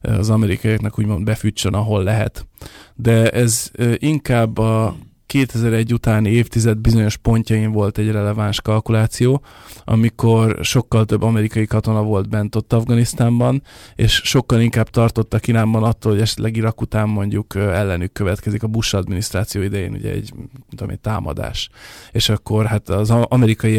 az amerikaiaknak úgymond befűtsön, ahol lehet. De ez inkább a 2001 utáni évtized bizonyos pontjain volt egy releváns kalkuláció, amikor sokkal több amerikai katona volt bent ott Afganisztánban, és sokkal inkább tartottak Iránban attól, hogy esetleg Irak után mondjuk ellenük következik a Bush adminisztráció idején ugye egy, tudom, egy támadás. És akkor hát az amerikai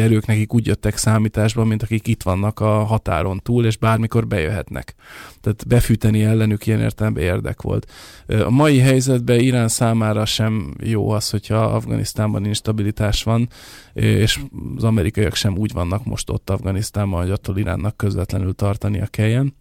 erők nekik úgy jöttek számításba, mint akik itt vannak a határon túl, és bármikor bejöhetnek. Tehát befűteni ellenük ilyen értelemben érdek volt. A mai helyzetben Irán számára sem jó az, hogyha Afganisztánban instabilitás van, és az amerikaiak sem úgy vannak most ott Afganisztánban, hogy attól Iránnak közvetlenül tartania kelljen.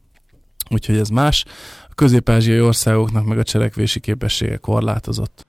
Úgyhogy ez más. A közép-ázsiai országoknak meg a cselekvési képessége korlátozott.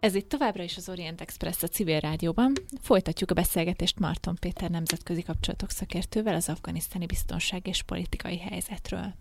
Ez itt továbbra is az Orient Express a civil rádióban. Folytatjuk a beszélgetést Marton Péter nemzetközi kapcsolatok szakértővel az afganisztáni biztonság és politikai helyzetről.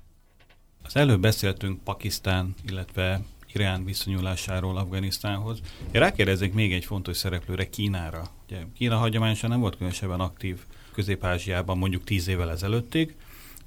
Az előbb beszéltünk Pakisztán, illetve Irán viszonyulásáról Afganisztánhoz. Én még egy fontos szereplőre, Kínára. Ugye, Kína hagyományosan nem volt különösebben aktív Közép-Ázsiában mondjuk tíz évvel ezelőttig,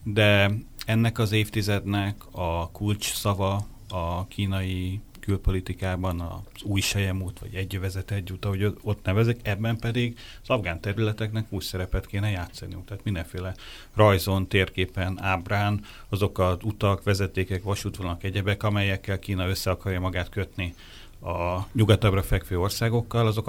de ennek az évtizednek a kulcs szava a kínai külpolitikában az új sejemút, vagy egy vezet egy út, ahogy ott nevezek, ebben pedig az afgán területeknek új szerepet kéne játszani. Tehát mindenféle rajzon, térképen, ábrán, azok az utak, vezetékek, vasútvonalak, egyebek, amelyekkel Kína össze akarja magát kötni a nyugatabbra fekvő országokkal, azok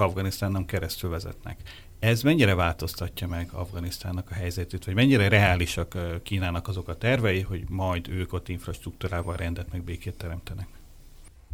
Afganisztánon keresztül vezetnek. Ez mennyire változtatja meg Afganisztánnak a helyzetét, vagy mennyire reálisak Kínának azok a tervei, hogy majd ők ott infrastruktúrával rendet meg békét teremtenek?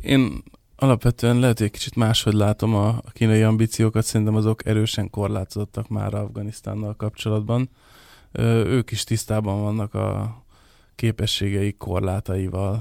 Én alapvetően lehet, hogy egy kicsit máshogy látom a, kínai ambíciókat, szerintem azok erősen korlátozottak már Afganisztánnal kapcsolatban. Ö, ők is tisztában vannak a képességeik korlátaival.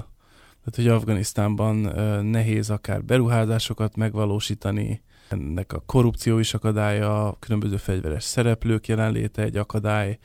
Tehát, hogy Afganisztánban ö, nehéz akár beruházásokat megvalósítani, ennek a korrupció is akadálya, a különböző fegyveres szereplők jelenléte egy akadály.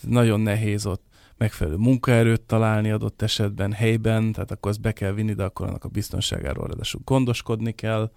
Nagyon nehéz ott megfelelő munkaerőt találni adott esetben helyben, tehát akkor ezt be kell vinni, de akkor annak a biztonságáról ráadásul gondoskodni kell.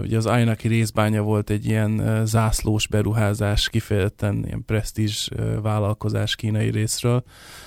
Ugye az Ajnaki részbánya volt egy ilyen zászlós beruházás, kifejezetten ilyen presztízs vállalkozás kínai részről,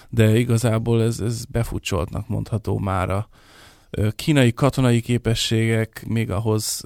de igazából ez, ez befutcsoltnak mondható már a kínai katonai képességek még ahhoz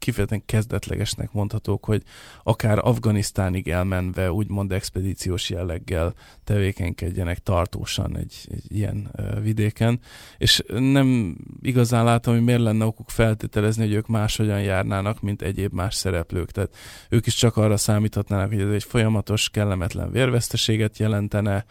kifejezetten kezdetlegesnek mondhatók, hogy akár Afganisztánig elmenve úgymond expedíciós jelleggel tevékenykedjenek tartósan egy, egy ilyen vidéken, és nem igazán látom, hogy miért lenne okuk feltételezni, hogy ők máshogyan járnának, mint egyéb más szereplők. Tehát ők is csak arra számíthatnának, hogy ez egy folyamatos, kellemetlen vérveszteséget jelentene,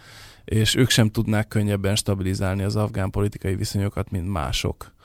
és ők sem tudnák könnyebben stabilizálni az afgán politikai viszonyokat, mint mások.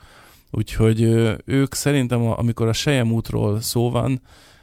Úgyhogy ők szerintem, amikor a Sejem útról szó van,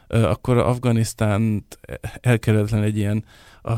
akkor Afganisztánt elkerületlen egy ilyen a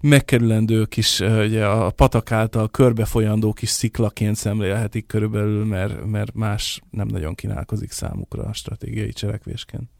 megkerülendő kis, ugye a patak által körbefolyandó kis sziklaként szemlélhetik körülbelül, mert, mert más nem nagyon kínálkozik számukra a stratégiai cselekvésként.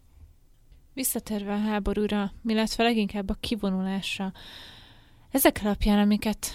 Visszatérve a háborúra, illetve leginkább a kivonulásra, ezek alapján, amiket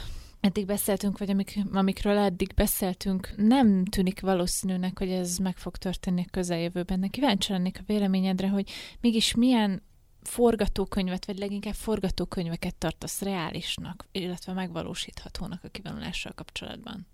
eddig beszéltünk, vagy amik, amikről eddig beszéltünk, nem tűnik valószínűnek, hogy ez meg fog történni a közeljövőben. De kíváncsi lennék a véleményedre, hogy mégis milyen forgatókönyvet, vagy leginkább forgatókönyveket tartasz reálisnak, illetve megvalósíthatónak a kivonulással kapcsolatban?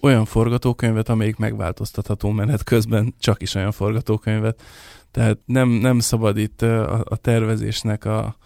Olyan forgatókönyvet, amelyik megváltoztatható menet közben, csak is olyan forgatókönyvet. Tehát nem, nem szabad itt a, a tervezésnek a,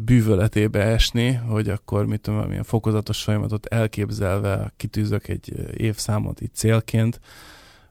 bűvöletébe esni, hogy akkor mit tudom, milyen fokozatos folyamatot elképzelve kitűzök egy évszámot itt célként,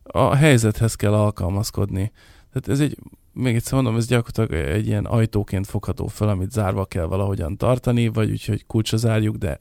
a helyzethez kell alkalmazkodni. Tehát ez egy, még egyszer mondom, ez gyakorlatilag egy ilyen ajtóként fogható fel, amit zárva kell valahogyan tartani, vagy úgy, hogy kulcsra zárjuk, de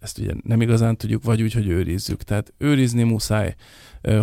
ezt ugye nem igazán tudjuk, vagy úgy, hogy őrizzük. Tehát őrizni muszáj,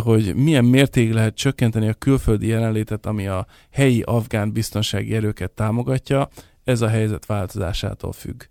hogy milyen mértékig lehet csökkenteni a külföldi jelenlétet, ami a helyi afgán biztonsági erőket támogatja, ez a helyzet változásától függ.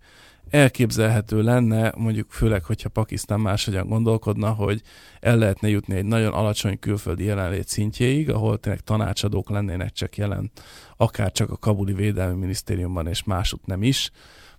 Elképzelhető lenne, mondjuk főleg, hogyha Pakisztán máshogyan gondolkodna, hogy el lehetne jutni egy nagyon alacsony külföldi jelenlét szintjéig, ahol tényleg tanácsadók lennének csak jelen, akár csak a Kabuli Védelmi Minisztériumban és másút nem is,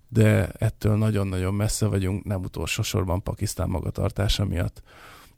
de ettől nagyon-nagyon messze vagyunk, nem utolsó sorban Pakisztán magatartása miatt.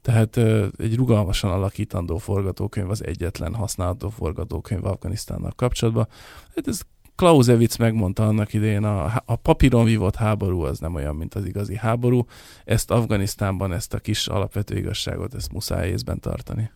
Tehát egy rugalmasan alakítandó forgatókönyv az egyetlen használható forgatókönyv Afganisztánnal kapcsolatban. Hát ez Clausewitz megmondta annak idején, a, a papíron vívott háború az nem olyan, mint az igazi háború. Ezt Afganisztánban, ezt a kis alapvető igazságot, ezt muszáj észben tartani.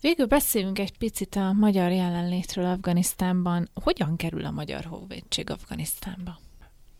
Végül beszéljünk egy picit a magyar jelenlétről Afganisztánban. Hogyan kerül a magyar honvédség Afganisztánba?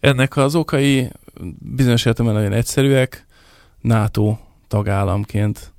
Ennek az okai bizonyos értelemben nagyon egyszerűek. NATO tagállamként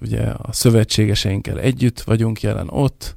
ugye a szövetségeseinkkel együtt vagyunk jelen ott,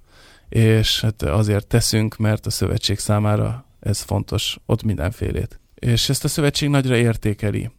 és hát azért teszünk, mert a szövetség számára ez fontos, ott mindenfélét És ezt a szövetség nagyra értékeli.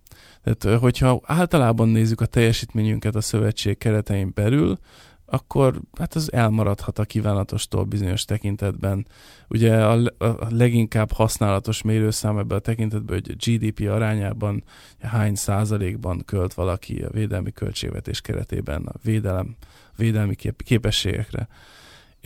Tehát, hogyha általában nézzük a teljesítményünket a szövetség keretein belül, akkor hát az elmaradhat a kívánatostól bizonyos tekintetben. Ugye a, a leginkább használatos mérőszám ebben a tekintetben, hogy GDP arányában hány százalékban költ valaki a védelmi költségvetés keretében a védelem, védelmi kép, képességekre.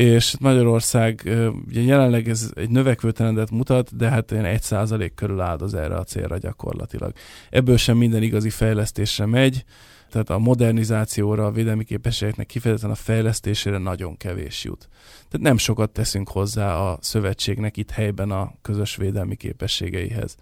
És Magyarország ugye jelenleg ez egy növekvő trendet mutat, de hát egy százalék körül áldoz erre a célra gyakorlatilag. Ebből sem minden igazi fejlesztésre megy, tehát a modernizációra, a védelmi képességeknek kifejezetten a fejlesztésére nagyon kevés jut. Tehát nem sokat teszünk hozzá a szövetségnek itt helyben a közös védelmi képességeihez.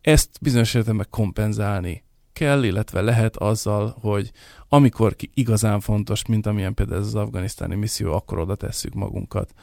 Ezt bizonyos értelemben kompenzálni kell, illetve lehet azzal, hogy amikor igazán fontos, mint amilyen például ez az afganisztáni misszió, akkor oda tesszük magunkat.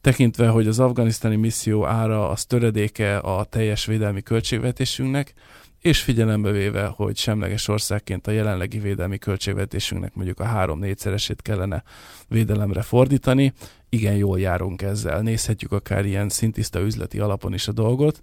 Tekintve, hogy az afganisztáni misszió ára az töredéke a teljes védelmi költségvetésünknek, és figyelembe véve, hogy semleges országként a jelenlegi védelmi költségvetésünknek mondjuk a három-négyszeresét kellene védelemre fordítani, igen jól járunk ezzel. Nézhetjük akár ilyen szintiszta üzleti alapon is a dolgot.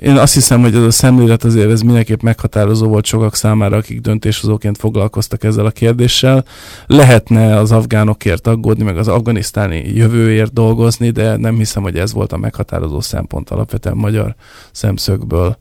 Én azt hiszem, hogy ez a szemlélet azért ez mindenképp meghatározó volt sokak számára, akik döntéshozóként foglalkoztak ezzel a kérdéssel. Lehetne az afgánokért aggódni, meg az afganisztáni jövőért dolgozni, de nem hiszem, hogy ez volt a meghatározó szempont alapvetően magyar szemszögből.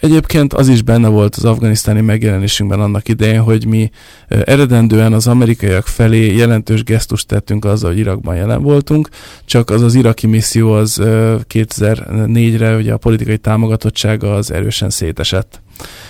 Egyébként az is benne volt az afganisztáni megjelenésünkben annak idején, hogy mi eredendően az amerikaiak felé jelentős gesztust tettünk azzal, hogy Irakban jelen voltunk, csak az az iraki misszió az 2004-re ugye a politikai támogatottsága az erősen szétesett.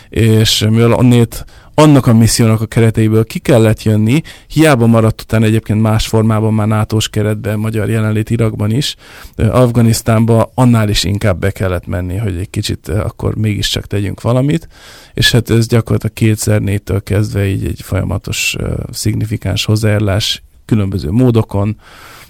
És mivel onnét annak a missziónak a kereteiből ki kellett jönni, hiába maradt utána egyébként más formában már nato keretben, magyar jelenlét Irakban is, Afganisztánba annál is inkább be kellett menni, hogy egy kicsit akkor mégiscsak tegyünk valamit, és hát ez gyakorlatilag 2004-től kezdve így egy folyamatos szignifikáns hozzájárulás különböző módokon,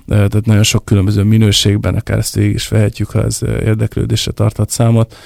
tehát nagyon sok különböző minőségben, akár ezt végig is vehetjük, ha ez érdeklődésre tartott számot,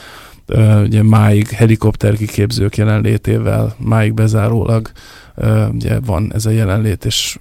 ugye máig helikopterkiképzők jelenlétével, máig bezárólag ugye van ez a jelenlét, és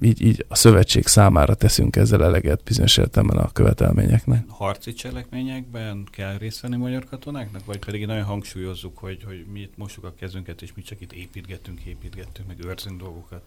így, így a szövetség számára teszünk ezzel eleget bizonyos értelemben a követelményeknek. Harci cselekményekben kell részt venni magyar katonáknak, vagy pedig nagyon hangsúlyozzuk, hogy, hogy mi itt mosuk a kezünket, és mi csak itt építgetünk, építgetünk, meg őrzünk dolgokat?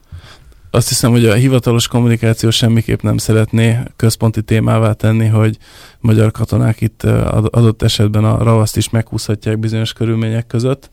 Azt hiszem, hogy a hivatalos kommunikáció semmiképp nem szeretné központi témává tenni, hogy magyar katonák itt adott esetben a ravaszt is meghúzhatják bizonyos körülmények között.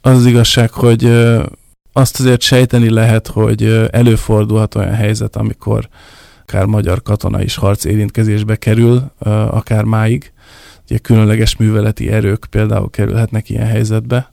Az az igazság, hogy azt azért sejteni lehet, hogy előfordulhat olyan helyzet, amikor akár magyar katona is harc érintkezésbe kerül, akár máig. Ugye különleges műveleti erők például kerülhetnek ilyen helyzetbe.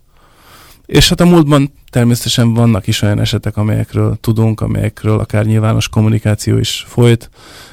És hát a múltban természetesen vannak is olyan esetek, amelyekről tudunk, amelyekről akár nyilvános kommunikáció is folyt.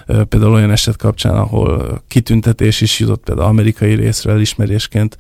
Például olyan eset kapcsán, ahol kitüntetés is jutott például amerikai részre elismerésként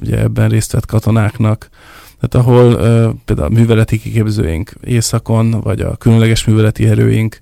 ugye ebben részt vett katonáknak. Tehát ahol például a műveleti kiképzőink északon, vagy a különleges műveleti erőink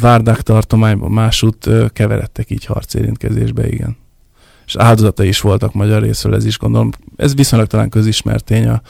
Várdák tartományban másút keveredtek így harcérintkezésbe, igen és áldozatai is voltak magyar részről, ez is gondolom. Ez viszonylag talán közismert tény a,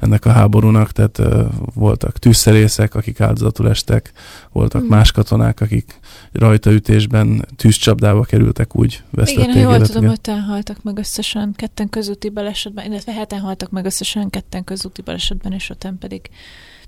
ennek a háborúnak, tehát uh, voltak tűzszerészek, akik áldozatul estek, voltak hmm. más katonák, akik rajtaütésben tűzcsapdába kerültek, úgy vesztették Igen, jól tudom, öten haltak meg összesen ketten közúti balesetben, illetve heten haltak meg összesen ketten közúti balesetben, és öten pedig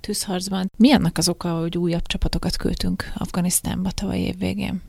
tűzharcban. Mi annak az oka, hogy újabb csapatokat küldtünk Afganisztánba tavaly év végén?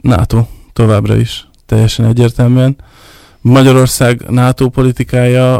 NATO, továbbra is teljesen egyértelműen. Magyarország NATO politikája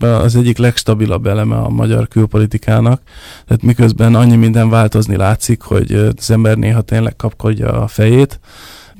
az egyik legstabilabb eleme a magyar külpolitikának, tehát miközben annyi minden változni látszik, hogy az ember néha tényleg kapkodja a fejét,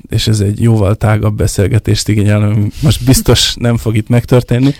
és ez egy jóval tágabb beszélgetést igényel, ami most biztos nem fog itt megtörténni,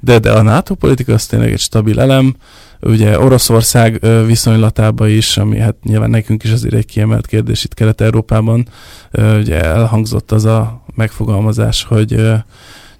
de, de a NATO politika az tényleg egy stabil elem, ugye Oroszország viszonylatában is, ami hát nyilván nekünk is azért egy kiemelt kérdés itt Kelet-Európában, ugye elhangzott az a megfogalmazás, hogy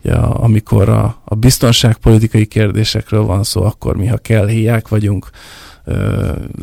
ja, amikor a, a biztonságpolitikai kérdésekről van szó, akkor mi, ha kell, hiák vagyunk,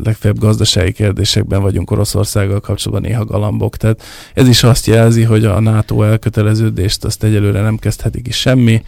legfeljebb gazdasági kérdésekben vagyunk Oroszországgal kapcsolatban néha galambok. Tehát ez is azt jelzi, hogy a NATO elköteleződést azt egyelőre nem kezdhetik is semmi,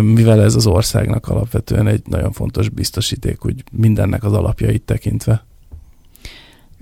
mivel ez az országnak alapvetően egy nagyon fontos biztosíték, hogy mindennek az alapjait tekintve.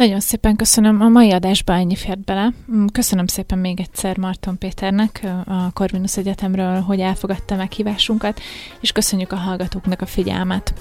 Nagyon szépen köszönöm. A mai adásba ennyi fért bele. Mm, köszönöm szépen még egyszer Marton Péternek a Corvinus Egyetemről, hogy elfogadta meghívásunkat, és köszönjük a hallgatóknak a figyelmet.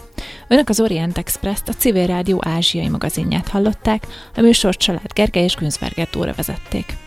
Önök az Orient Express-t, a Civil Rádió ázsiai magazinját hallották, a műsor család Gergely és Günzberger Tóra vezették.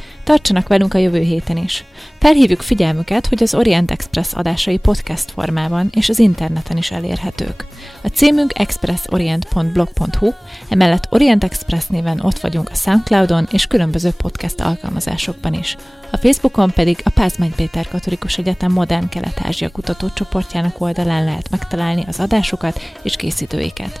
Tartsanak velünk a jövő héten is. Felhívjuk figyelmüket, hogy az Orient Express adásai podcast formában és az interneten is elérhetők. A címünk expressorient.blog.hu, emellett Orient Express néven ott vagyunk a Soundcloudon és különböző podcast alkalmazásokban is. A Facebookon pedig a Pázmány Péter Katolikus Egyetem Modern Kelet-Ázsia kutatócsoportjának oldalán lehet megtalálni az adásokat és készítőiket.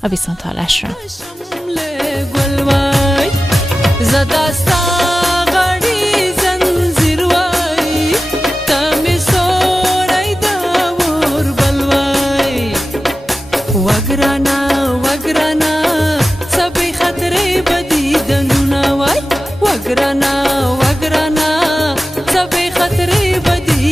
A viszonthallásra!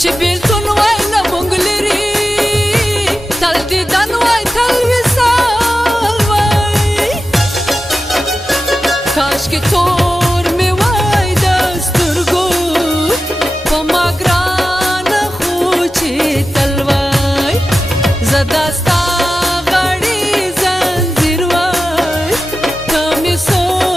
Te